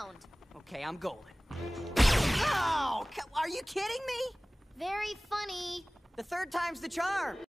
round. Okay, I'm golden. Oh, are you kidding me? Very funny. The third time's the charm.